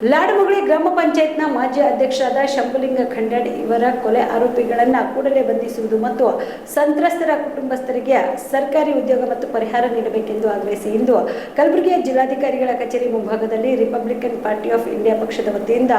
ಲಾಡಮುಗಳಿ ಗ್ರಾಮ ಪಂಚಾಯತ್ನ ಮಾಜಿ ಅಧ್ಯಕ್ಷರಾದ ಶಂಭುಲಿಂಗ ಖಂಡಾಡಿ ಇವರ ಕೊಲೆ ಆರೋಪಿಗಳನ್ನು ಕೂಡಲೇ ಬಂಧಿಸುವುದು ಮತ್ತು ಸಂತ್ರಸ್ತರ ಕುಟುಂಬಸ್ಥರಿಗೆ ಸರ್ಕಾರಿ ಉದ್ಯೋಗ ಮತ್ತು ಪರಿಹಾರ ನೀಡಬೇಕೆಂದು ಆಗ್ರಹಿಸಿ ಇಂದು ಕಲಬುರಗಿಯ ಜಿಲ್ಲಾಧಿಕಾರಿಗಳ ಕಚೇರಿ ಮುಂಭಾಗದಲ್ಲಿ ರಿಪಬ್ಲಿಕನ್ ಪಾರ್ಟಿ ಆಫ್ ಇಂಡಿಯಾ ಪಕ್ಷದ ವತಿಯಿಂದ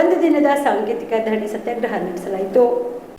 ಒಂದು ದಿನದ ಸಾಂಕೇತಿಕ ಧರಣಿ ಸತ್ಯಾಗ್ರಹ ನಡೆಸಲಾಯಿತು.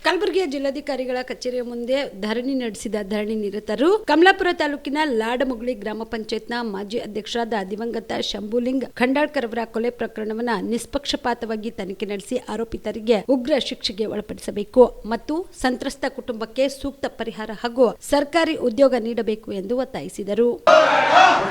ಕಲಬುರಗಿಯ ಜಿಲ್ಲಾಧಿಕಾರಿಗಳ ಕಚೇರಿಯ ಮುಂದೆ ಧರಣಿ ನಡೆಸಿದ ಧರಣಿ ನಿರತರು ಕಮಲಾಪುರ ತಾಲೂಕಿನ ಲಾಡಮುಗುಳಿ ಗ್ರಾಮ ಪಂಚಾಯತ್ನ ಮಾಜಿ ಅಧ್ಯಕ್ಷರಾದ ದಿವಂಗತ ಶಂಭುಲಿಂಗ್ ಖಂಡಾಳ್ಕರ್ ಅವರ ಕೊಲೆ ಪ್ರಕರಣವನ್ನ ನಿಷ್ಪಕ್ಷಪಾತವಾಗಿ ತನಿಖೆ ನಡೆಸಿ ಆರೋಪಿತರಿಗೆ ಉಗ್ರ ಶಿಕ್ಷೆಗೆ ಒಳಪಡಿಸಬೇಕು ಮತ್ತು ಸಂತ್ರಸ್ತ ಕುಟುಂಬಕ್ಕೆ ಸೂಕ್ತ ಪರಿಹಾರ ಹಾಗೂ ಸರ್ಕಾರಿ ಉದ್ಯೋಗ ನೀಡಬೇಕು ಎಂದು ಒತ್ತಾಯಿಸಿದರು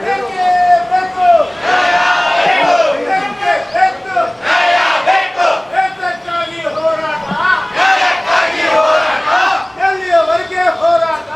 ಬೇಕೇ ಬೇಕು ಬೇಕೇ ಬೇಕು ಏತಕ್ಕಾಗಿ ಹೋರಾಟ ಎಲ್ಲಿಯವರೆಗೆ ಹೋರಾಟ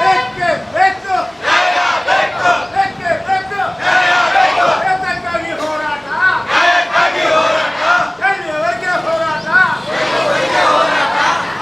ಬೇಕೇ ಬೇಕು ಬೇಕೇ ಬೇಕು ಏತಕ್ಕಾಗಿ ಹೋರಾಟ ಎಲ್ಲಿಯವರೆಗೆ ಹೋರಾಟ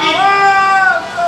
ಆವಾಜು!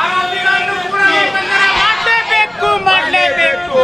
ಆರೋಪಿಗಳನ್ನು ಕೂಡ ಬಂಧನ ಮಾಡಲೇಬೇಕು ಮಾಡಲೇಬೇಕು ಮಾಡಲೇಬೇಕು ಮಾಡಲೇಬೇಕು ಬಂಧನ ಮಾಡಲೇಬೇಕು ಬಂಧಿಸಲೇಬೇಕು ಕೂಡಲೇ ಬಂಧನ ಮಾಡಲೇಬೇಕು ಮಾಡಲೇಬೇಕು ಮಾಡಲೇಬೇಕು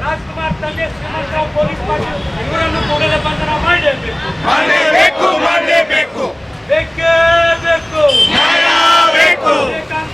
ರಾಜ್ಕುಮಾರ್ ತಂದೆ ಶ್ರೀಮಂತರಾವ್ ಪೊಲೀಸ್ ಪಾಟೀಲ್ ಇವರನ್ನು ಕೂಡಲೇ ಬಂಧನ ಮಾಡಲೇಬೇಕು ಮಾಡಲೇಬೇಕು ಮಾಡಲೇಬೇಕು ಬೇಕೇ. ನ್ಯಾಯ ಬೇಕು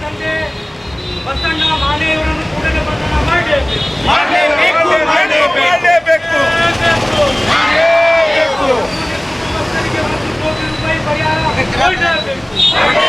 ತಂದೆ ಬಸಣ್ಣ ಮಾನೆ ಇವರನ್ನು ಕೂಡಲೇ ಬಂಧನ ಮಾಡಲೇಬೇಕು ಮಾಡಲೇಬೇಕು ಮಾಡಲೇಬೇಕು ಮಾಡಲೇಬೇಕು ಬೇಕು ಮಾಡಲೇಬೇಕು ಭಕ್ತರಿಗೆ ಒಂದು ಕೋಟಿ ರೂಪಾಯಿ ಪರಿಹಾರ ಕೊಡಲೇಬೇಕು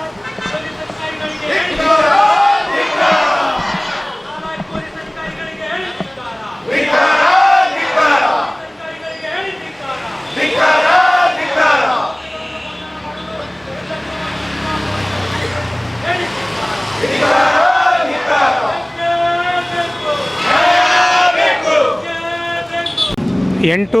ಎಂಟು,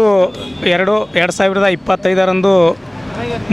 ಎರಡು ಎರಡು ಸಾವಿರದ ಇಪ್ಪತ್ತೈದರಂದು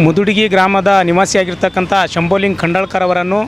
ಮುದುಡಿಗಿ ಗ್ರಾಮದ ನಿವಾಸಿಯಾಗಿರ್ತಕ್ಕಂಥ ಶಂಭೋಲಿಂಗ್ ಖಂಡಾಳ್ಕರ್ ಅವರನ್ನು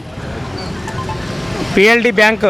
ಪಿ ಎಲ್ ಡಿ ಬ್ಯಾಂಕ್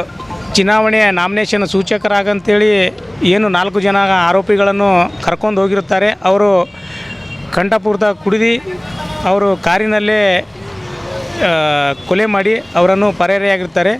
ಚುನಾವಣೆಯ ನಾಮಿನೇಷನ್ ಸೂಚಕರಾಗಂತೇಳಿ ಏನು ನಾಲ್ಕು ಜನ ಆರೋಪಿಗಳನ್ನು ಕರ್ಕೊಂಡು ಹೋಗಿರುತ್ತಾರೆ. ಅವರು ಕಂಠಪೂರ್ತ ಕುಡಿದು ಅವರು ಕಾರಿನಲ್ಲೇ ಕೊಲೆ ಮಾಡಿ ಅವರನ್ನು ಪರಾರಿಯಾಗಿರ್ತಾರೆ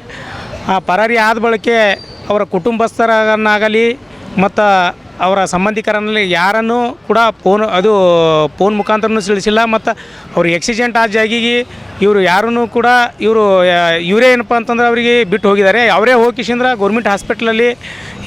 ಆ ಪರಾರಿ ಆದ ಬಳಿಕ ಅವರ ಕುಟುಂಬಸ್ಥರನ್ನಾಗಲಿ ಮತ್ತು ಅವರ ಸಂಬಂಧಿಕರನ್ನಲ್ಲಿ ಯಾರನ್ನೂ ಕೂಡ ಫೋನ್, ಅದು ಫೋನ್ ಮುಖಾಂತರನೂ ತಿಳಿಸಿಲ್ಲ, ಮತ್ತು ಅವ್ರು ಎಕ್ಸಿಡೆಂಟ್ ಆದ ಜಾಗಿಗೆ ಇವರು ಯಾರೂ ಕೂಡ ಇವರು ಇವರೇ ಏನಪ್ಪ ಅಂತಂದ್ರೆ ಅವರಿಗೆ ಬಿಟ್ಟು ಹೋಗಿದ್ದಾರೆ. ಅವರೇ ಹೋಗಿಸಿಂದ್ರೆ ಗೌರ್ಮೆಂಟ್ ಹಾಸ್ಪಿಟ್ಲಲ್ಲಿ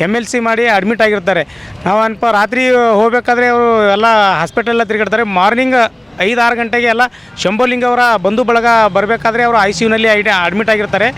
ಎಂ ಎಲ್ ಸಿ ಮಾಡಿ ಅಡ್ಮಿಟ್ ಆಗಿರ್ತಾರೆ. ನಾವು ಅನ್ಪ ರಾತ್ರಿ ಹೋಗ್ಬೇಕಾದ್ರೆ ಅವರು ಎಲ್ಲ ಹಾಸ್ಪಿಟ್ಲೆಲ್ಲ ತಿರುಗಾಡ್ತಾರೆ. ಮಾರ್ನಿಂಗ್ ಐದು ಆರು ಗಂಟೆಗೆ ಎಲ್ಲ ಶಂಭೋಲಿಂಗ ಅವರ ಬಂಧು ಬಳಗ ಬರಬೇಕಾದ್ರೆ ಅವರು ಐ ಸಿ ಯುನಲ್ಲಿ ಐಡಿ ಅಡ್ಮಿಟ್ ಆಗಿರ್ತಾರೆ.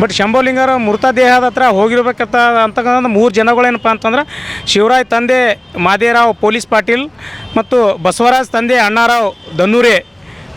ಬಟ್ ಶಂಭೋಲಿಂಗ ಅವರ ಮೃತದೇಹದ ಹತ್ರ ಹೋಗಿರ್ಬೇಕಂತ ಅಂತಕ್ಕಂಥ ಮೂರು ಜನಗಳೇನಪ್ಪ ಅಂತಂದ್ರೆ ಶಿವರಾಯ್ ತಂದೆ ಮಾದೇರಾವ್ ಪೊಲೀಸ್ ಪಾಟೀಲ್ ಮತ್ತು ಬಸವರಾಜ್ ತಂದೆ ಅಣ್ಣಾರಾವ್ ದನ್ನೂರೆ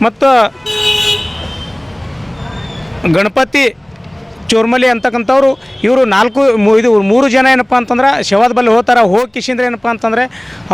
ಮತ್ತು ಗಣಪತಿ ಚೋರ್ಮಲಿ ಅಂತಕ್ಕಂಥವ್ರು, ಇವರು ನಾಲ್ಕು ಇದು ಮೂರು ಜನ ಏನಪ್ಪ ಅಂತಂದ್ರೆ, ಶವದ ಬಲ್ಲಿ ಹೋಗ್ತಾರೆ, ಹೋಗಿ ಕಿಶಿಂದ್ರೆ ಏನಪ್ಪ ಅಂತಂದ್ರೆ,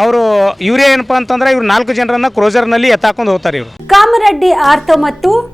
ಅವರು ಇವರೇ ಏನಪ್ಪ ಅಂತಂದ್ರೆ, ಇವ್ರು ನಾಲ್ಕು ಜನರನ್ನ ಕ್ರೋಸರ್ನಲ್ಲಿ ಎತ್ತಾಕೊಂಡು ಹೋಗ್ತಾರೆ ಇವರು. ಕಾಮರೆಡ್ಡಿ ಆರ್ಥೋ ಮತ್ತು